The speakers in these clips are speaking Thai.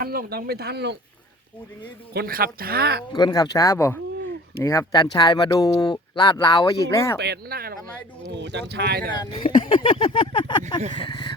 ทันหรอกดังไม่ทันหรอกพูดอย่างนี้ดูคนขับช้าคนขับช้าบ่นี่ครับจันชายมาดูลาดราวไว้อีกแล้ว เป็ดไม่น่าหรอกทำไมดูโอ้โหถูกจันชายขเนี่ยนาดนี้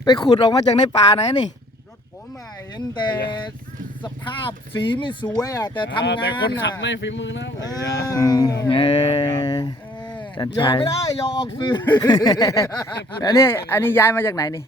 ไปขุดออกมาจากในป่าไหนนี่ รถผมอะเห็นแต่สภาพสีไม่สวยอะแต่ทำงานแต่คนขับอะไม่ฝีมือนะเอออืมเออ เออจันยอชามยไม่ได้ยอมออกสื่อ แล้วนี่อันนี้ย้ายมาจากไหนนี่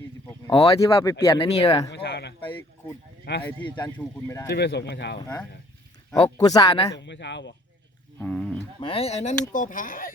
นี่ชายปีสิบหกอ๋อไอ้ที่ว่าไปเปลี่ยนไอ้นี่เลยเมื่อเช้านะ ไปขุดฮะ ไอ้ที่จันชูคุณไม่ได้ ที่ไปส่งเมื่อเช้าฮะ อ๋อกุศานะส่งเมื่อเช้าบอกอืมไม่ไอ้นั้นก็พาย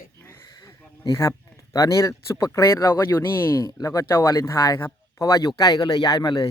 นี่ครับ ตอนนี้ซุปเปอร์เกรดเราก็อยู่นี่ แล้วก็เจ้าวาเลนไทน์ครับ เพราะว่าอยู่ใกล้ก็เลยย้ายมาเลย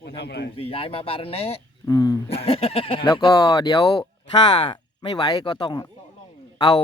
คุณทำถูกสิย้ายมาบารแนะอืม แล้วก็เดี๋ยวถ้าไม่ไหวก็ต้องเซาะล่องเอา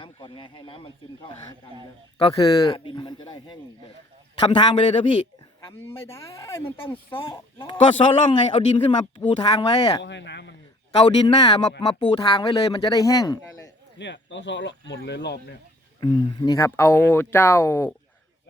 น้ำก่อนไงให้น้ำมันซึมเข้าหากันแล้วก็คือ ดินมันจะได้แห้งแบบ ทำทางไปเลยเด้อพี่ ทำไม่ได้มันต้องเซาะล่องก็ซ้อล่องไงเอาดินขึ้นมาปูทางไว้อะต้องให้น้ำมัน เกาดินหน้ามามาปูทางไว้เลย มันจะได้แห้ง นั่นแหละเนี่ยต้องซ้อหมดเลยรอบเนี่ยอืมนี่ครับ เอาเจ้า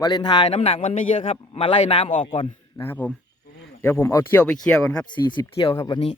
วาเลนไทน์น้ำหนักมันไม่เยอะครับ มาไล่น้ำออกก่อนนะครับผม เดี๋ยวผมเอาเที่ยวไปเคลียร์ก่อนครับสี่สิบเที่ยวครับวันนี้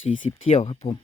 สี่สิบเที่ยวครับผม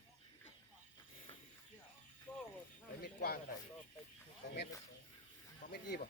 เม็ดกว้างเท่าไหร่สองเม็ดสองเม็ดยี่ป่ะ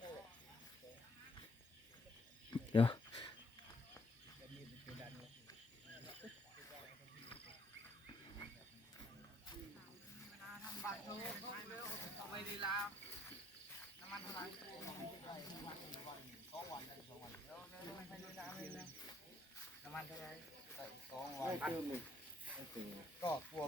เดี๋ยว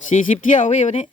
สี่สิบเที่ยวพี่วันนี้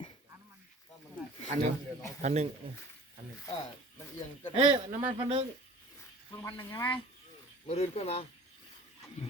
อันหนึ่งพันหนึ่งอ่ามันเอียงก็เฮ้ยน้ำมันพันหนึ่งเพิ่งพันหนึ่งใช่ไหมมือรืนขึ้นมาอืม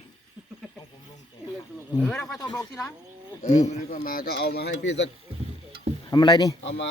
เออมือรืนขึ้นมาก็เอามาให้พี่สัก ทำอะไรนี่เอามา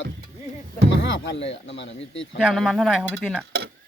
มาห้าพันเลยอะน้ำมันอะมีตีถังพี่เอาน้ำมันเท่าไหร่ของพี่ตินอะ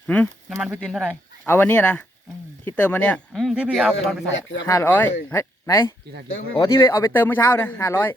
หืมน้ำมันพี่ตินเท่าไหร่เอาวันนี้นะอืมที่เติมวันเนี้ยอืมที่พี่เอาไปตอนไปใส่ห้าร้อยเฮ้ยไหนโอ้ที่ไปเอาไปเติมเมื่อเช้านะห้าร้อย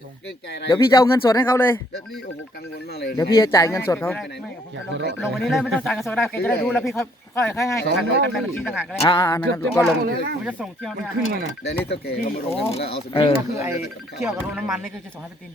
เดี๋ยวพี่จะเอาเงินสดให้เขาเลย แบบนี้โอ้โหกังวลมากเลยเดี๋ยวพี่จะจ่ายเงินสดเขาไปไหนไม่ผมจะลงลงวันนี้เลยไม่ต้องจ่ายเงินสดก็ได้แกจะได้รู้แล้วพี่ค่อยค่อยค่อยให้ขันรถกันในบัญชีต่างหากก็ได้อ่าอ่านั่นก็ลง ผมจะส่งเที่ยวเนี่ยขึ้นมาเดี๋ยวนี้เจ้าเก๋เขามาลงกันแล้วเอาสเออ ก็คือไอ้เที่ยวกับรถน้ำมันนี่คือจะส่งให้พี่ติน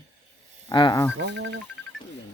เออเอา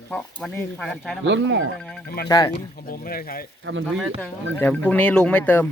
เพราะวันนี้พากันใช้น้ำมันไงน้ำมันใช่ศูนย์ของผมไม่ได้ใช้ ถ้ามันไม่ได้เติมเดี๋ยวพรุ่งนี้ลุงไม่เติม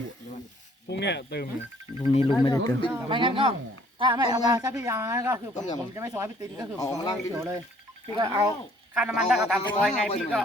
พรุ่งเนี้ยเติมพรุ่งนี้ลุงไม่ได้เติม ไม่งั้นก็ถ้าไม่เอามาถ้าพี่เอามาก็คือผมผมจะไม่ส่งให้พี่ตินก็คือผมส่งให้พี่เขียวเลยพี่ก็เอาค่าน้ำมันได้ก็ตามไปร้อยไงพี่ก็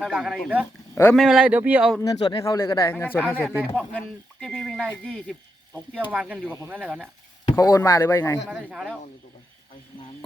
ค่อยบากันอะไรอีกเด้อเออไม่เป็นไรเดี๋ยวพี่เอาเงินสดให้เขาเลยก็ได้เงินสดให้เสียตินเพราะเงินที่พี่วิ่งได้ยี่สิบตกเที่ยวประมาณกันอยู่กับผมนั่นแหละตอนเนี้ยเขาโอนมาหรือว่ายังไง มาตั้งแต่เช้าแล้ว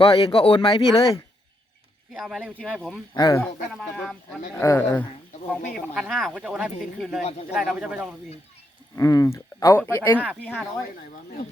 ก็เองก็โอนมาให้พี่เลย พี่เอาหมายเลขบัญชีให้ผมเออค่าน้ำมันพันหนึ่งเออเออ ของพี่พันห้าผมก็จะโอนให้พี่ตินคืนเลยจะได้เราไม่จะไม่ต้องพี่อืมเอาพัเองนห้าพี่ห้าร้อย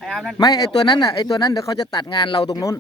ไอ้อาร์มนั่นไม่ไอตัวนั้นน่ะไอตัวนั้นเดี๋ยวเขาจะตัดงานเราตรงนู้น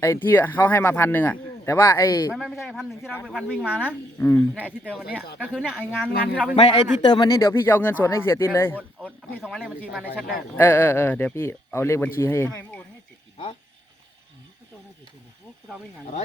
ไอที่เขาให้มาพันหนึ่งอะ แต่ว่าไอไม่ไม่ไม่ใช่พันหนึ่งที่เราไปวันวิ่งมานะอืมเนี่ยไอ้ที่เติมวันเนี้ยก็คือเนี่ยไอ้งานงานที่เราวิ่งไม่ไอที่เติมวันนี้เดี๋ยวพี่จะเอาเงินสดให้เสียตินเลย โอนโอนพี่ส่งหมายเลขบัญชีมาในแชทได้เออเออเออเดี๋ยวพี่เอาเลขบัญชีให้เอง ทำไมไม่โอนให้เจ็ดกิโลเราวิ่งงานอะไร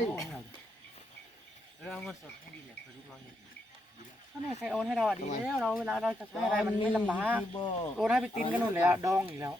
เราเงินสดให้ดีเลยก็เนี่ยใครโอนให้เราอะดีแล้วเราเวลาเราจะใช้อะไรมันไม่ลำบากโอนให้พี่ตินก็นู่นเลยอะดองอีกแล้ว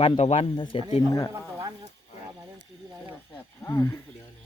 วันต่อวันถ้าเสียตินก็วันต่อวันครับเอามาเล่นซีดีไว้แล้วอืม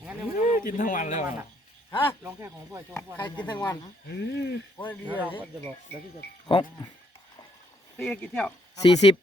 งั้นเดี๋ยวไม่ต้องกินทั้งวันเลยเหรอฮะลงแค่ของพ่อยชมพ่อยใครกินทั้งวันเออโอ้ยดีเดี๋ยวเลเรายก็จะบอกแล้วพี่จะของพี่จะกี่เที่ยวสี่สิบ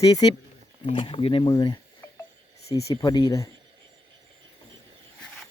สี่สิบนี่อยู่ในมือเนี่ยสี่สิบพอดีเลย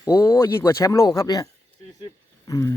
โอ้ยิ่งกว่าแชมป์โลกครับเนี่ยสี่สิบอืม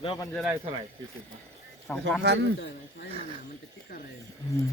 แล้วมันจะได้เท่าไหร่สี่สิบสองพันอืม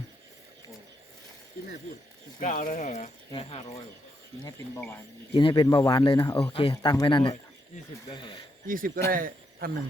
ก็เอาได้เท่าไหร่นะได้ห้าร้อยกินให้เป็นเบาหวานกินให้เป็นเบาหวานเลยนะโอเค ตั้งไว้นั่นแหละยี่สิบได้เท่าไหร่ยี่สิบก็ได้พันหนึ่ง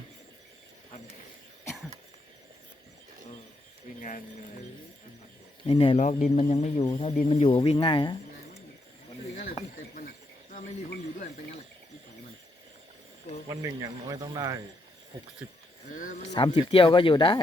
พันเออวิ่งงานเหนื่อยไม่เหนื่อยหรอกดินมันยังไม่อยู่ ถ้าดินมันอยู่วิ่งง่ายนะวันหเป็นึ่นงงั้นแหละที่เต็มมันอะถ้าไม่มีคนอยู่ด้วยมันเป็นงั้นแหละนิสัยมัน วันหนึ่งอย่างน้อยต้องได้หกสิบเออมันสามสิบเที่ยวก็อยู่ได้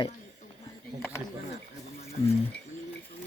หกสิบอืม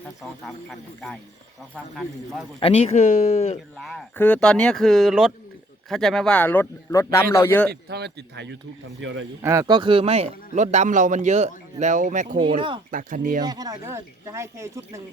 ถ้าสองสามพันได้สองสามพันหนึ่งร้อยกว่าอันนี้คือเงินล้าคือตอนนี้คือรถเข้าใจไหมว่ารถรถดำเราเยอะ ถ้าไม่ติดถ่าย YouTube ทำเที่ยวได้อยู่อ่าก็คือไม่รถดำเรามันเยอะ แล้วแมคโครตักคันเดียว แยกให้หน่อยเด้อจะให้เทชุดหนึ่ง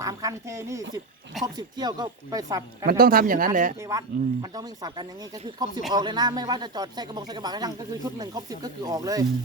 สามคันเทนี่สิบครบสิบเที่ยวก็ไปสับกัมันต้องทำอย่างนั้นแหละ เทวัดอืม มันต้องวิ่งสับกันอย่างนี้ก็คือครบสิบออกเลยนะ ไม่ว่าจะจอดใส่กระบอกใส่กระบะก็ช่างก็คือชุดหนึ่งครบสิบก็คือออกเลยอืม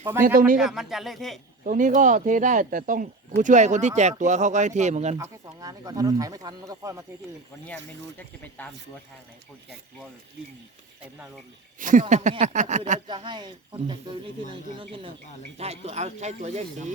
เพราะไม่เนี่ยตรงนี้ก็งั้มัจะมันจะเละเทะ ตรงนี้ก็เทได้แต่ต้องผู้ช่วยคนที่แจกตัวเขาก็ให้เทเหมือนกัน เอาแค่สองงานนี้ก่อนถ้ารถไถไม่ทันมันก็ค่อยมาเทที่อื่นวันเนี้ยไม่รู้จะจะไปตามตัวทางไหน คนแจกตัววิ่งเต็มหน้ารถเลยมันต้องทำอย่างเงี้ยก็คือเดี๋ยวจะให้คนแจกตัวนี่ที่หนึ่งที่นู้นที่หนึ่งใช่ตัวเอาใช้ตัวแยกสี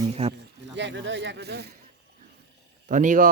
นี่ครับ แยกเด้อเด้อแยกเด้อเด้อ ตอนนี้ก็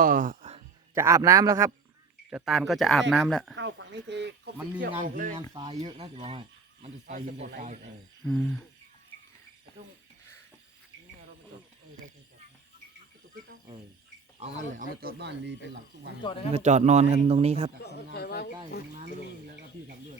จะอาบน้ำแล้วครับ จะตานก็จะอาบน้ำแล้ว เข้าฝั่งนี้ทครบมันมีเที่ยวงานมีงานทรายเยอะนะจะบอกให้มันจะทรายหินจะทรายเอออืมเออเอางั้นเลยเอามาจอดบ้านดีเป็นหลักทุกวันจอดนะคก็รับจอดนอนกันตรงนี้ครับทำงานใกล้ๆตรงนั้นแล้วก็พี่ทำด้วย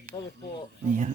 นี่ฮะ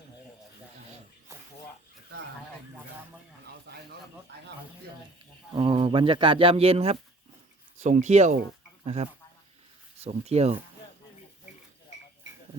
อ๋อบรรยากาศยามเย็นครับ ส่งเที่ยวนะครับ ส่งเที่ยว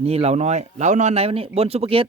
นี่เหลาน้อยเหลานอนไหนวันนี้บนซูเปอร์เกต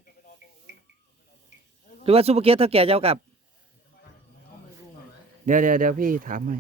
หรือว่าซูเปอร์เกตเท่าแก่เจ้ากลับ เดี๋ยวเดี๋ยวเดี๋ยวพี่ถามให้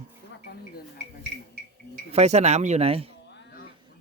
ไฟสนามมันอยู่ไหน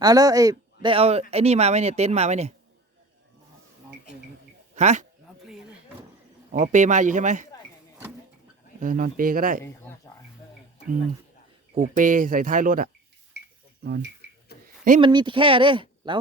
เอาแล้วไอ้ได้เอาไอ้นี่มาไหมเนี่ยเต็นท์มาไหมเนี่ยฮะอ๋อเปมาอยู่ใช่ไหมเออนอนเปก็ได้อืม ผูกเปใส่ท้ายรถอะ นอนเฮ้ยมันมีแค่เด้แล้ว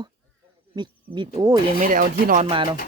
มีมีโอ้ยังไม่ได้เอาที่นอนมาเนาะ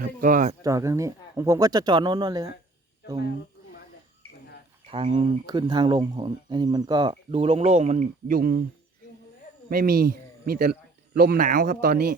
ครับก็จอดตรงนี้ ของผมก็จะจอดโน้นนู่นเลยครับตรงทางขึ้นทางลงของอันนี้มันก็ดูโล่งๆมันยุงไม่มีมีแต่ลมหนาวครับตอนนี้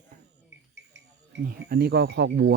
นี่อันนี้ก็คอกบัว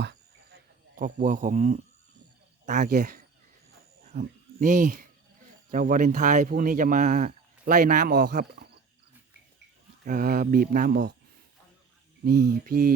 คอกบัวของตาแกครับนี่เจ้าวาเลนไทน์พรุ่งนี้จะมาไล่น้ำออกครับบีบน้ำออก นี่พี่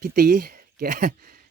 พี่ตีแก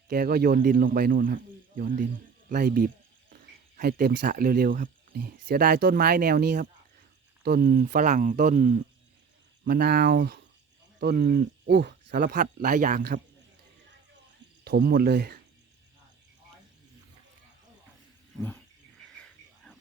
แกก็โยนดินลงไปนู่นครับ โยนดินไล่บีบ ให้เต็มสะเร็วๆครับนี่เสียดายต้นไม้แนวนี้ครับ ต้นฝรั่งต้นมะนาว ต้นอู้สารพัดหลายอย่างครับ ถมหมดเลยนี่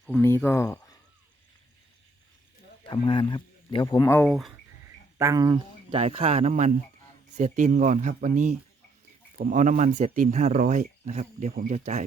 พรุ่งนี้ก็ ทำงานครับ เดี๋ยวผมเอาตังจ่ายค่าน้ำมันเสียตินก่อนครับ วันนี้ผมเอาน้ำมันเสียตินห้าร้อยนะครับ เดี๋ยวผมจะจ่าย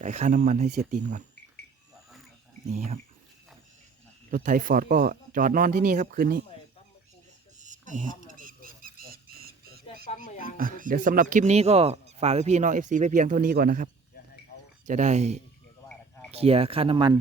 จ่ายค่าน้ำมันให้เสียตินก่อน นี่ครับ รถไถฟอร์ดก็จอดนอนที่นี่ครับคืนนี้นี่ครับอะเดี๋ยวสำหรับคลิปนี้ก็ฝากพี่น้องเอฟซีไว้เพียงเท่านี้ก่อนนะครับ จะได้เคลียร์ค่าน้ำมัน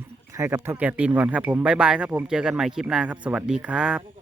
ให้กับเท่าแก่ตีนก่อนครับผมบายบายครับผมเจอกันใหม่คลิปหน้าครับ สวัสดีครับ